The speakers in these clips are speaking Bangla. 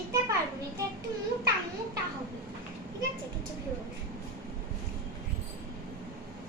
এটা পারব না, এটা একটু মোটা মোটা হবে। ঠিক আছে? কিছু ভেবো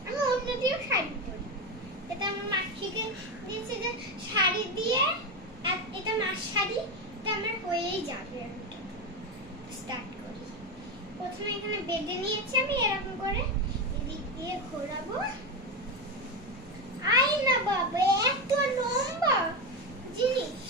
আমি অন্য দিয়েও শাড়ি পরি। এটা আমার মাসিকে দিয়েছে যে শাড়ি দিয়ে এটা মাস শাড়ি, এটা আমার হয়েই যাবে আমি স্টার্ট করি। প্রথমে এখানে বেঁধে নিয়েছি আমি, এরকম করে এদিক দিয়ে ঘোরাবো। আই না বাবা, এত লম্বা জিনিস।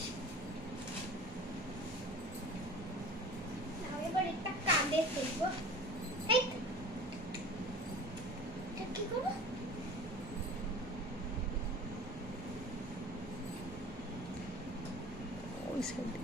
ওই সাইডে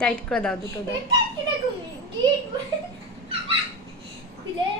টাইট করে দাও দুটো দাও এটা কীরকম গিট খুলে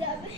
যাবে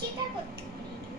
কুচিটা করতে পারি না।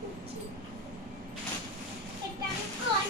কুচি। এটা আমি confuse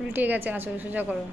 উল্টে গেছে আসল সোজা করো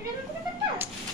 এরকম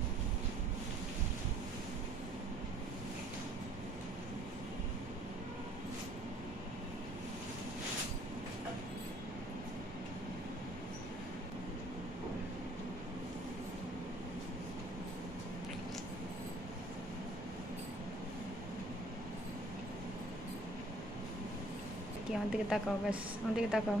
আমার দিকে তাকাও ব্যাস। আমার দিকে তাকাও।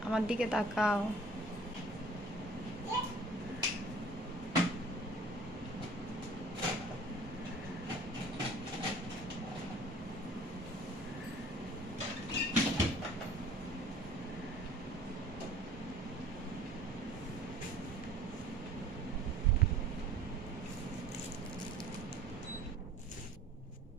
আমার দিকে তাকাও।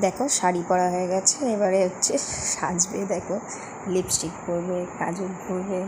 দেখো, শাড়ি পরা হয়ে গেছে। এবারে হচ্ছে সাজবে, দেখো লিপস্টিক পরবে, কাজল পরবে।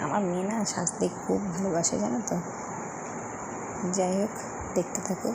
আমার মেয়ে না সাজতে খুব ভালোবাসে, জানো তো? যাই হোক, দেখতে থাকো।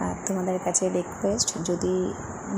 আর তোমাদের কাছে রিকোয়েস্ট যদি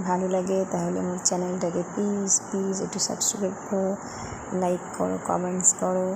ভালো লাগে, তাহলে আমার চ্যানেলটাকে প্লিজ প্লিজ একটু সাবস্ক্রাইব করো লাইক করো কমেন্টস করো,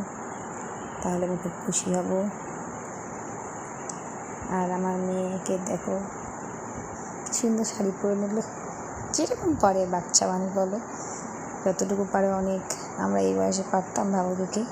তাহলে আমি খুব খুশি হব। আর আমার মেয়েকে দেখো, সুন্দর শাড়ি পরে নিল যেরকম পারে বাচ্চা মানে বলো। যতটুকু পারে অনেক আমরা এই বয়সে পারতাম দেখে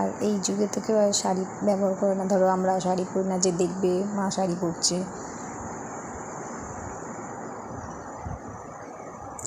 আর এই যুগে তো কেউ শাড়ি ব্যবহার করে না। ধরো আমরা শাড়ি পরি না যে দেখবে মা শাড়ি পরছে।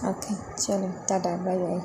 ওকে চলো, টাটা বাই বাই